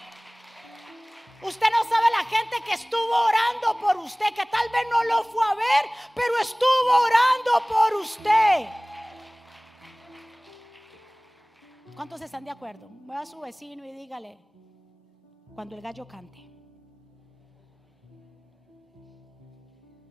Usted no sabe la gente que estuvo orando por usted, que tal vez no lo fue a ver, pero estuvo orando por usted. ¿Cuántos están de acuerdo? Voy a su vecino y dígale, cuando el gallo cante.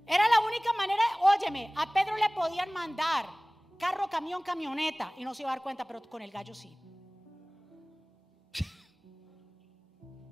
Era la única manera, óyeme, a Pedro le podían mandar carro, camión, camioneta y no se iba a dar cuenta, pero con el gallo sí.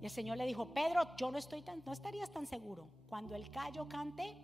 Y el Señor le dijo, Pedro, yo no estoy tan, no estarías tan seguro. Cuando el gallo cante,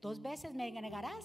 dos veces me negarás.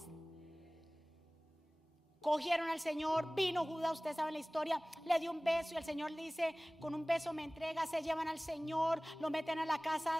Cogieron al Señor, vino Judas, usted sabe la historia, le dio un beso y el Señor dice, con un beso me entrega, se llevan al Señor, lo meten a la casa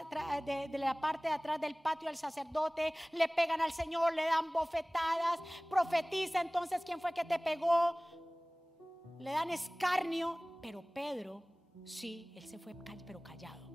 de, de, la parte de atrás del patio del sacerdote, le pegan al Señor, le dan bofetadas, profetiza entonces quién fue que te pegó, le dan escarnio, pero Pedro Sí, él se fue, pero callado.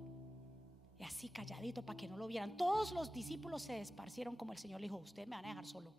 Y así calladito para que no lo vieran. Todos los discípulos se esparcieron como el Señor le dijo, usted me van a dejar solo.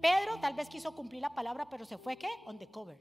Pedro tal vez quiso cumplir la palabra, pero se fue ¿qué? On the cover.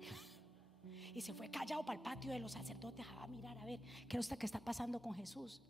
y se fue callado para el patio de los sacerdotes a mirar a ver qué es que está pasando con Jesús.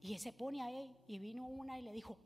Y se pone ahí y vino una y le dijo,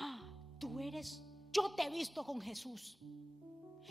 ah, tú eres, yo te he visto con Jesús.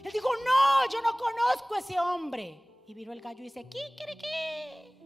Él dijo, no, yo no conozco a ese hombre. Y vino el gallo y dice, ¿qué, qué, qué?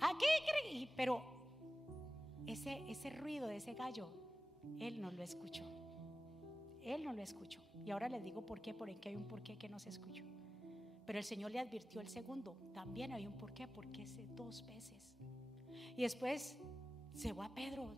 ¿A qué, qué? Pero ese, ese ruido de ese gallo, él no lo escuchó. Él no lo escuchó. Y ahora les digo por qué, porque hay un por qué que no se escuchó. Pero el Señor le advirtió el segundo. También hay un por qué, porque es dos veces. Y después se va Pedro,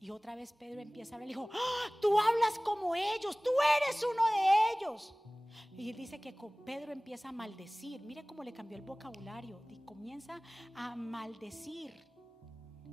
y otra vez Pedro empieza a hablar y dijo, ¡Ah! tú hablas como ellos, tú eres uno de ellos. Y dice que Pedro empieza a maldecir. Mire cómo le cambió el vocabulario. Y comienza a maldecir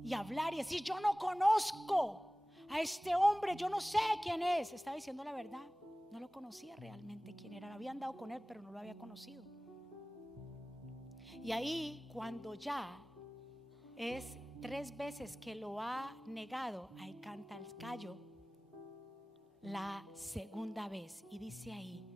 y hablar y decir, yo no conozco a este hombre, yo no sé quién es. Está diciendo la verdad. No lo conocía realmente quién era. Había andado con él, pero no lo había conocido. Y ahí, cuando ya es tres veces que lo ha negado, ahí canta el callo la segunda vez y dice ahí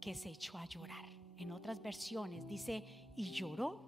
que se echó a llorar. En otras versiones dice, y lloró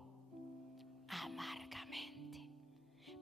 amargamente.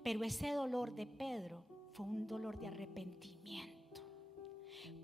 Pero ese dolor de Pedro fue un dolor de arrepentimiento.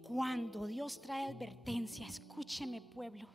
Cuando Dios trae advertencia, escúcheme pueblo,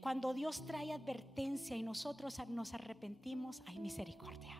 cuando Dios trae advertencia y nosotros nos arrepentimos, hay misericordia.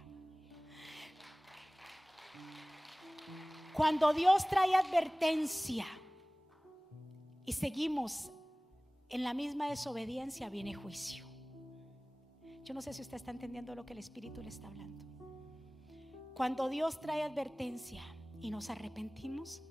Cuando Dios trae advertencia y seguimos en la misma desobediencia, viene juicio. Yo no sé si usted está entendiendo lo que el Espíritu le está hablando. Cuando Dios trae advertencia y nos arrepentimos,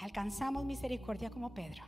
alcanzamos misericordia como Pedro.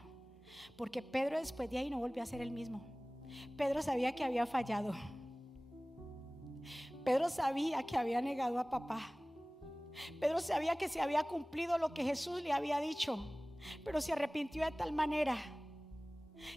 Porque Pedro después de ahí no volvió a ser el mismo. Pedro sabía que había fallado. Pedro sabía que había negado a papá. Pedro sabía que se había cumplido lo que Jesús le había dicho, pero se arrepintió de tal manera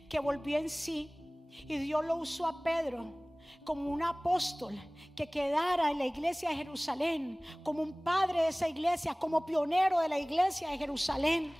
que volvió en sí y Dios lo usó a Pedro como un apóstol que quedara en la iglesia de Jerusalén, como un padre de esa iglesia, como pionero de la iglesia de Jerusalén.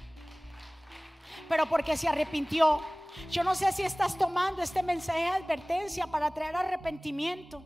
Pero porque se arrepintió. Yo no sé si estás tomando este mensaje de advertencia para traer arrepentimiento.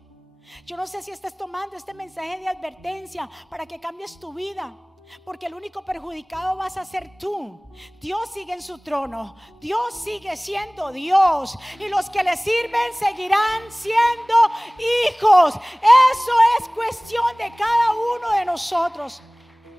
Yo no sé si estás tomando este mensaje de advertencia para que cambies tu vida. Porque el único perjudicado vas a ser tú. Dios sigue en su trono. Dios sigue siendo Dios. Y los que le sirven seguirán siendo hijos. Eso es cuestión de cada uno de nosotros.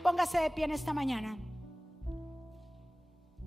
Póngase de pie en esta mañana.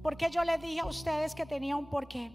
Porque yo les dije a ustedes que tenía un porqué.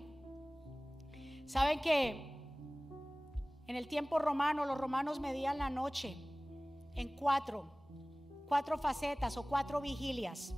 Saben que en el tiempo romano los romanos medían la noche en cuatro cuatro facetas o cuatro vigilias.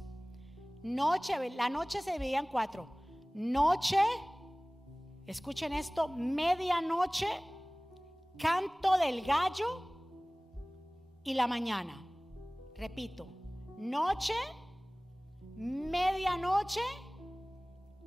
Noche, la noche se dividía en cuatro. Noche, escuchen esto, medianoche, canto del gallo y la mañana. Repito, noche, medianoche,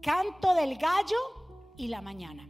canto del gallo y la mañana.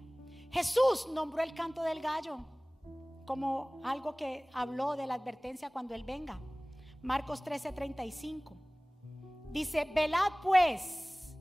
Jesús nombró el canto del gallo como algo que habló de la advertencia cuando Él venga. Marcos 13:35. Dice, velad pues,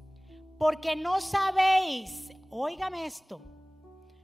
porque no sabéis, óigame esto,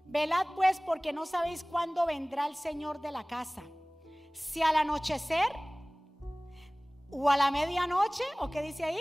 velad pues porque no sabéis cuándo vendrá el Señor de la casa, si al anochecer o a la medianoche, o qué dice ahí,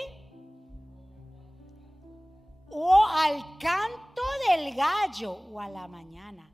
o al canto del gallo o a la mañana.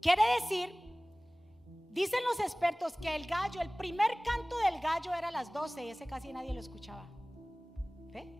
Quiere decir Dicen los expertos que el gallo, el primer canto del gallo era a las 12 y ese casi nadie lo escuchaba. ¿Ve?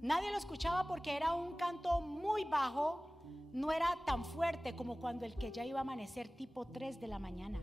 Nadie lo escuchaba porque era un canto muy bajo, no era tan fuerte como cuando el que ya iba a amanecer tipo 3 de la mañana.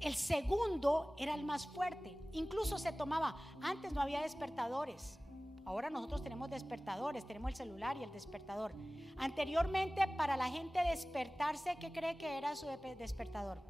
El segundo era el más fuerte, incluso se tomaba, antes no había despertadores. Ahora nosotros tenemos despertadores, tenemos el celular y el despertador. Anteriormente, para la gente despertarse, ¿qué cree que era su despertador?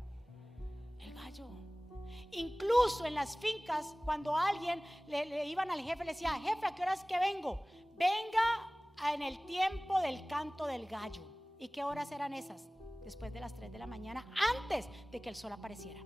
Incluso en las fincas, cuando alguien le, iban al jefe, le decía, jefe, ¿a qué horas que vengo? Venga en el tiempo del canto del gallo. ¿Y qué horas eran esas? Después de las 3 de la mañana, antes de que el sol apareciera.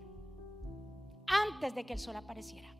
Antes de que el sol apareciera.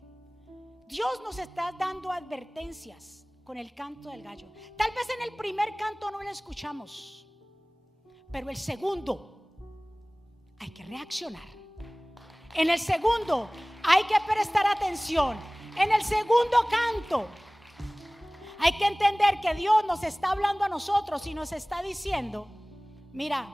Dios nos está dando advertencias con el canto del gallo. Tal vez en el primer canto no lo escuchamos, pero el segundo hay que reaccionar. En el segundo, hay que prestar atención. En el segundo canto, hay que entender que Dios nos está hablando a nosotros y nos está diciendo, mira,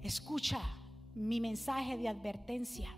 escucha mi mensaje de advertencia.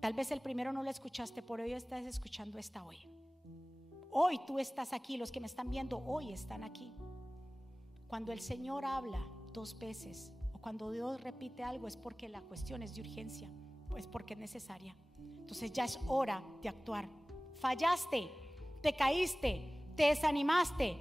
Tal vez el primero no lo escuchaste, por hoy estás escuchando esta hoy. Hoy tú estás aquí, los que me están viendo hoy están aquí. Cuando el Señor habla dos veces, cuando Dios repite algo es porque la cuestión es de urgencia, pues porque es necesaria. Entonces ya es hora de actuar. Fallaste, te caíste, te desanimaste,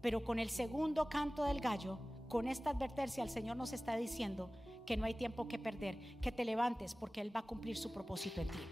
pero con el segundo canto del gallo, con esta advertencia, el Señor nos está diciendo que no hay tiempo que perder, que te levantes porque Él va a cumplir su propósito en ti.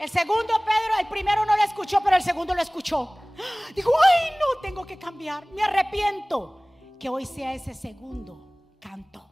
El segundo Pedro, el primero no lo escuchó, pero el segundo lo escuchó. Dijo, ay, no, tengo que cambiar, me arrepiento. Que hoy sea ese segundo canto.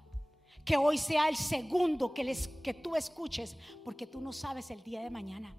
Que hoy sea el segundo que, les, que tú escuches, porque tú no sabes el día de mañana.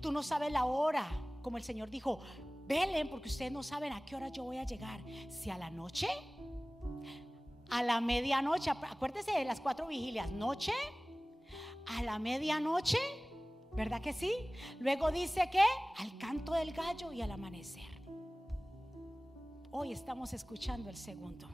Tú no sabes la hora, como el Señor dijo, velen porque ustedes no saben a qué hora yo voy a llegar. Si a la noche, a la medianoche, acuérdese de las cuatro vigilias, noche, a la medianoche, ¿verdad que sí? Luego dice que al canto del gallo y al amanecer. Hoy estamos escuchando el segundo.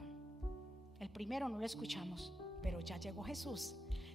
El primero no lo escuchamos, pero ya llegó Jesús.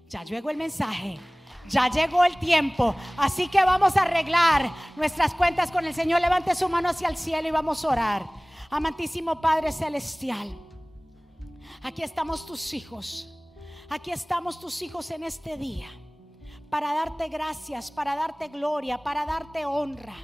Ya llegó el mensaje. Ya llegó el tiempo. Así que vamos a arreglar nuestras cuentas con el Señor. Levante su mano hacia el cielo y vamos a orar. Amantísimo Padre Celestial. Aquí estamos tus hijos. Aquí estamos tus hijos en este día. para darte gracias, para darte gloria, para darte honra.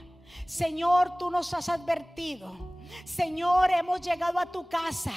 Señor, tú nos has advertido. Señor, hemos llegado a tu casa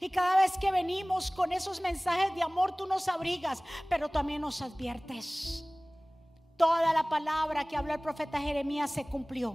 y cada vez que venimos con esos mensajes de amor, tú nos abrigas, pero también nos adviertes. Toda la palabra que habló el profeta Jeremías se cumplió.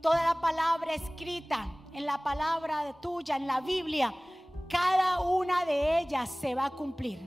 Toda la palabra escrita en la palabra tuya, en la Biblia, cada una de ellas se va a cumplir.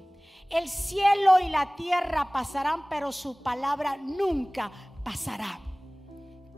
El cielo y la tierra pasarán, pero su palabra nunca pasará.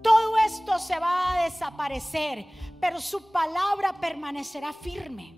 Todo esto se va a desaparecer, pero su palabra permanecerá firme.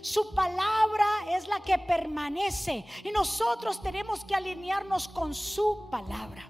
Su palabra es la que permanece y nosotros tenemos que alinearnos con su palabra.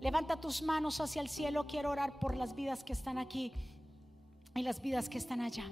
Levanta tus manos hacia el cielo. Quiero orar por las vidas que están aquí y las vidas que están allá.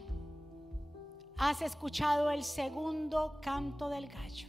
Has escuchado el segundo canto del gallo.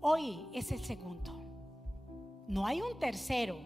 Hoy es el segundo. No hay un tercero.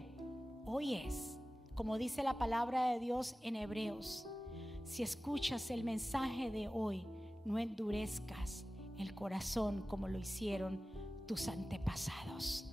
Hoy es, como dice la palabra de Dios en Hebreos. Si escuchas el mensaje de hoy, no endurezcas el corazón como lo hicieron tus antepasados.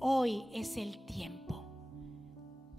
Hoy es el tiempo.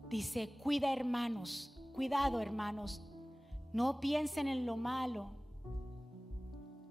Dice, cuida hermanos, cuidado hermanos, no piensen en lo malo,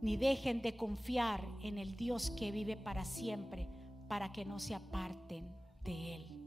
ni dejen de confiar en el Dios que vive para siempre, para que no se aparten de Él.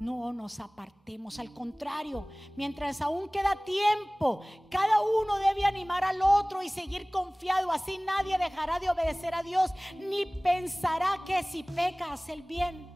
No nos apartemos, al contrario, mientras aún queda tiempo, cada uno debe animar al otro y seguir confiado, así nadie dejará de obedecer a Dios, ni pensará que si peca hace el bien.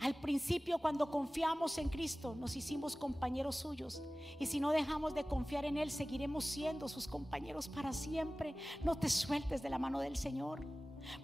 Al principio cuando confiamos en Cristo nos hicimos compañeros suyos y si no dejamos de confiar en Él seguiremos siendo sus compañeros para siempre. No te sueltes de la mano del Señor.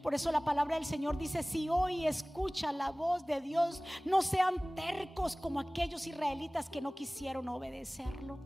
Por eso la palabra del Señor dice, si hoy escucha la voz de Dios, no sean tercos como aquellos israelitas que no quisieron obedecerlo.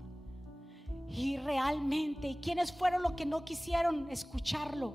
Y realmente, ¿y quiénes fueron los que no quisieron escucharlo?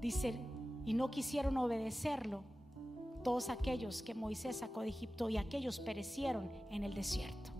Dice, y no quisieron obedecerlo todos aquellos que Moisés sacó de Egipto y aquellos perecieron en el desierto.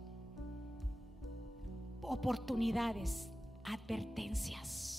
Oportunidades, advertencias.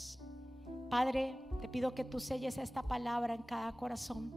Padre, te pido que tú selles esta palabra en cada corazón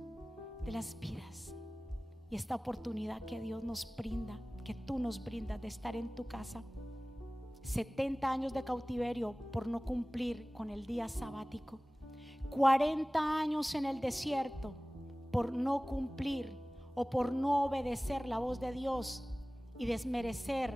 de las vidas y esta oportunidad que Dios nos brinda, que tú nos brindas de estar en tu casa. 70 años de cautiverio por no cumplir con el día sabático. 40 años en el desierto por no cumplir o por no obedecer la voz de Dios y desmerecer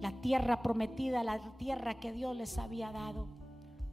la tierra prometida, la tierra que Dios les había dado.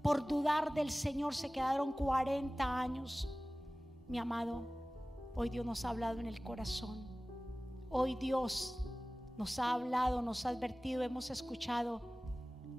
Por dudar del Señor se quedaron 40 años. Mi amado, hoy Dios nos ha hablado en el corazón. Hoy Dios nos ha hablado, nos ha advertido, hemos escuchado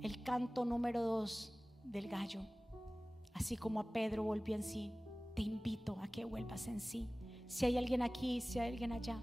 el canto número dos del gallo. Así como a Pedro volvió en sí te invito a que vuelvas en sí. Si hay alguien aquí, si hay alguien allá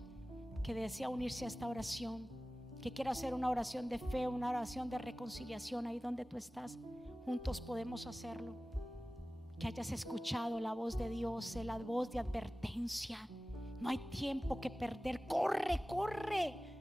que desea unirse a esta oración, que quiera hacer una oración de fe, una oración de reconciliación ahí donde tú estás, juntos podemos hacerlo. Que hayas escuchado la voz de Dios, la voz de advertencia. No hay tiempo que perder. Corre, corre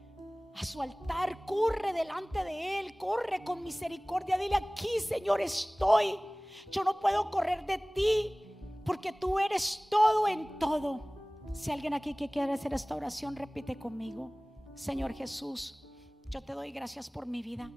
a su altar, corre delante de Él, corre con misericordia. Dile aquí, Señor, estoy. Yo no puedo correr de ti porque tú eres todo en todo. Si alguien aquí que quiere hacer esta oración, repite conmigo. Señor Jesús, yo te doy gracias por mi vida.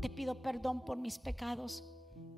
Te pido perdón por mis pecados.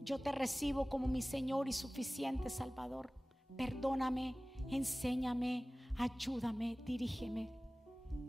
Yo te recibo como mi Señor y suficiente Salvador. Perdóname, enséñame, ayúdame, dirígeme.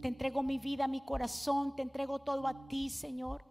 Te entrego mi vida, mi corazón, te entrego todo a ti, Señor.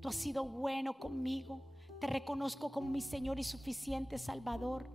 Tú has sido bueno conmigo. Te reconozco como mi Señor y suficiente Salvador.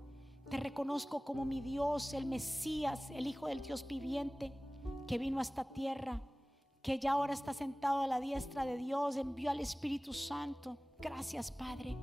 Te reconozco como mi Dios, el Mesías, el Hijo del Dios viviente, que vino a esta tierra, que ya ahora está sentado a la diestra de Dios, envió al Espíritu Santo. Gracias, Padre.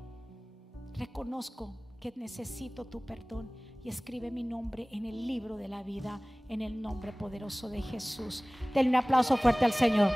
Reconozco que necesito tu perdón y escribe mi nombre en el libro de la vida, en el nombre poderoso de Jesús. Denle un aplauso fuerte al Señor.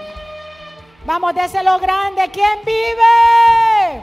Vamos, déselo grande. ¿Quién vive?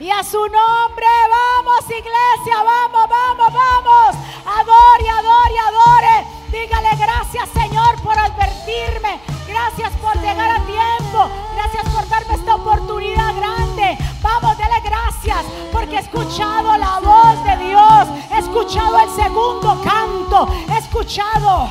Y a su nombre, vamos iglesia, vamos, vamos, vamos. Adore, adore, adore. Dígale gracias Señor por advertirme. Gracias por llegar a tiempo. Gracias por darme esta oportunidad grande. Vamos, dele gracias porque he escuchado la voz de Dios. escuchado el segundo canto. He escuchado.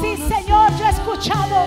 Sí, Señor, yo he escuchado.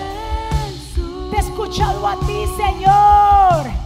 Te he escuchado a ti, Señor.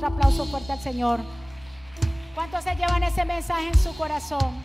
Otro aplauso fuerte al Señor. ¿Cuántos se llevan ese mensaje en su corazón?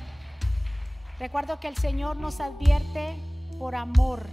Recuerdo que el Señor nos advierte por amor,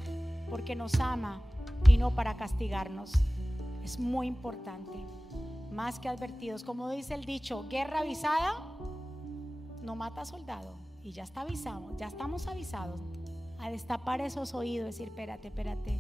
porque nos ama y no para castigarnos. Es muy importante. Más que advertidos. Como dice el dicho, guerra avisada no mata soldado. Y ya está avisado, ya estamos avisados a destapar esos oídos, decir, espérate, espérate,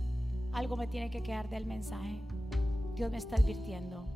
algo me tiene que quedar del mensaje. Dios me está advirtiendo.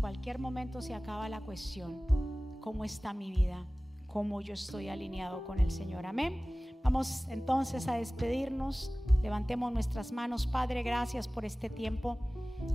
Cualquier momento se acaba la cuestión. ¿Cómo está mi vida? ¿Cómo yo estoy alineado con el Señor? Amén. Vamos entonces a despedirnos. Levantemos nuestras manos. Padre, gracias por este tiempo.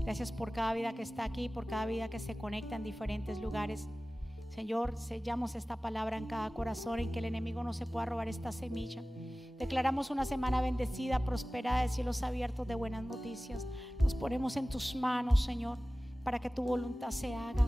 Gracias por cada vida que está aquí, por cada vida que se conecta en diferentes lugares. Señor, sellamos esta palabra en cada corazón en que el enemigo no se pueda robar esta semilla. Declaramos una semana bendecida, prosperada, de cielos abiertos, de buenas noticias. Nos ponemos en tus manos, Señor, para que tu voluntad se haga.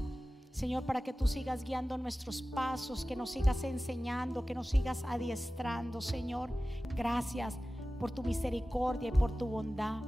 Señor, para que tú sigas guiando nuestros pasos, que nos sigas enseñando, que nos sigas adiestrando, Señor. Gracias por tu misericordia y por tu bondad.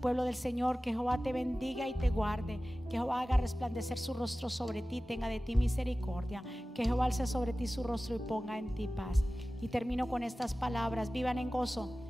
Pueblo del Señor, que Jehová te bendiga y te guarde, que Jehová haga resplandecer su rostro sobre ti, tenga de ti misericordia, que Jehová alce sobre ti su rostro y ponga en ti paz. Y termino con estas palabras, vivan en gozo,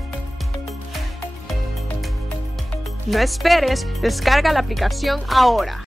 No esperes, descarga la aplicación ahora.